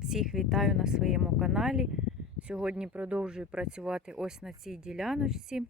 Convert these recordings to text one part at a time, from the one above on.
Всіх вітаю на своєму каналі. Сьогодні продовжую працювати ось на цій діляночці.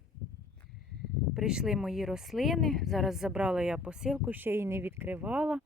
Прийшли мої рослини. Зараз забрала я посилку, ще її не відкривала.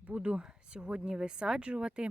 Буду сьогодні висаджувати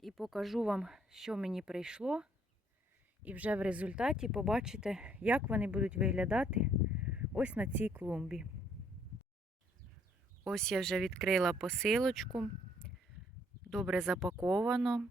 і покажу вам, що мені прийшло. І вже в результаті побачите, як вони будуть виглядати ось на цій клумбі. Ось я вже відкрила посилочку. Добре запаковано.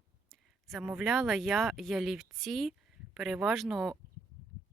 Замовляла я ялівці, переважно,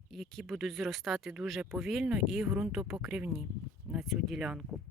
які будуть зростати дуже повільно і ґрунтопокривні на цю ділянку.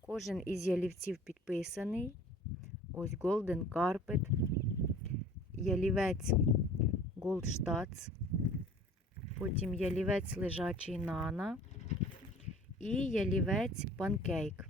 Кожен із ялівців підписаний. Ось Golden Carpet, ялівець Goldstadt, потім ялівець лежачий Нана і ялівець Pancake.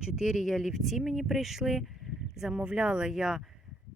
Чотири ялівці мені прийшли. Замовляла я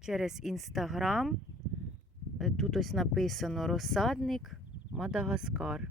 через інстаграм. Тут ось написано розсадник Мадагаскар,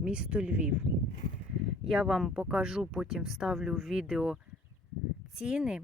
місто Львів. Я вам покажу, потім вставлю в відео ціни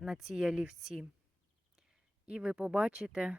на ці ялівці. І ви побачите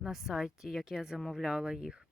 на сайті, як я замовляла їх.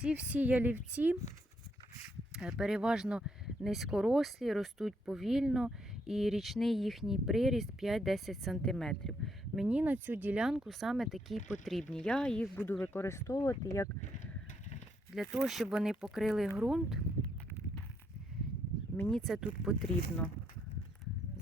Ці всі ялівці переважно низькорослі, ростуть повільно і річний їхній приріст 5-10 см. Мені на цю ділянку саме такі потрібні. Я їх буду використовувати як для того, щоб вони покрили ґрунт. Мені це тут потрібно.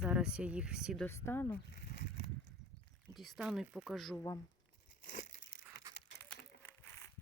Зараз я їх всі достану, дістану і покажу вам,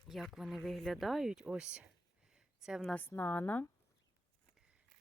як вони виглядають. Ось це в нас нана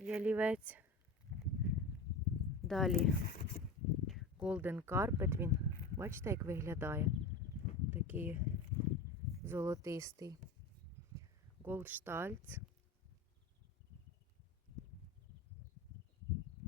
ялівець. Далі Golden Carpet, він, бачите, як виглядає? Такий золотистий. Goldstals.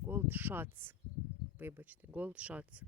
Goldschatz. Вибачте, Goldschatz.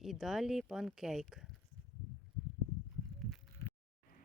І далі Pancake.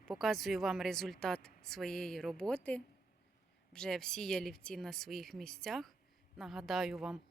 Показую вам результат своєї роботи. Вже всі ялівці на своїх місцях. Нагадаю вам,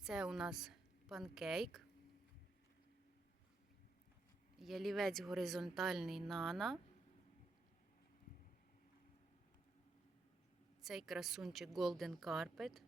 це у нас панкейк, ялівець горизонтальний нана. Цей красунчик Golden Carpet.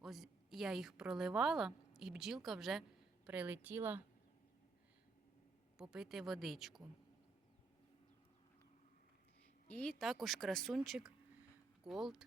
Ось я їх проливала, і бджілка вже прилетіла попити водичку. І також красунчик Gold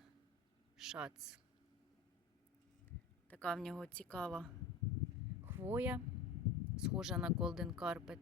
Shots. Така в нього цікава хвоя, схожа на Golden Carpet.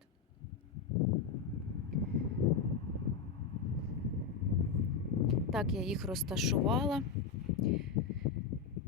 Так, я їх розташувала.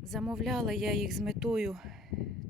Замовляла я їх з метою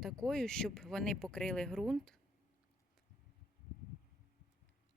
такою, щоб вони покрили ґрунт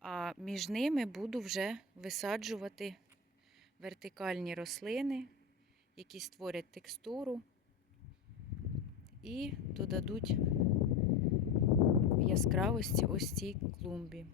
а між ними буду вже висаджувати вертикальні рослини, які створять текстуру і додадуть яскравості ось цій клумбі.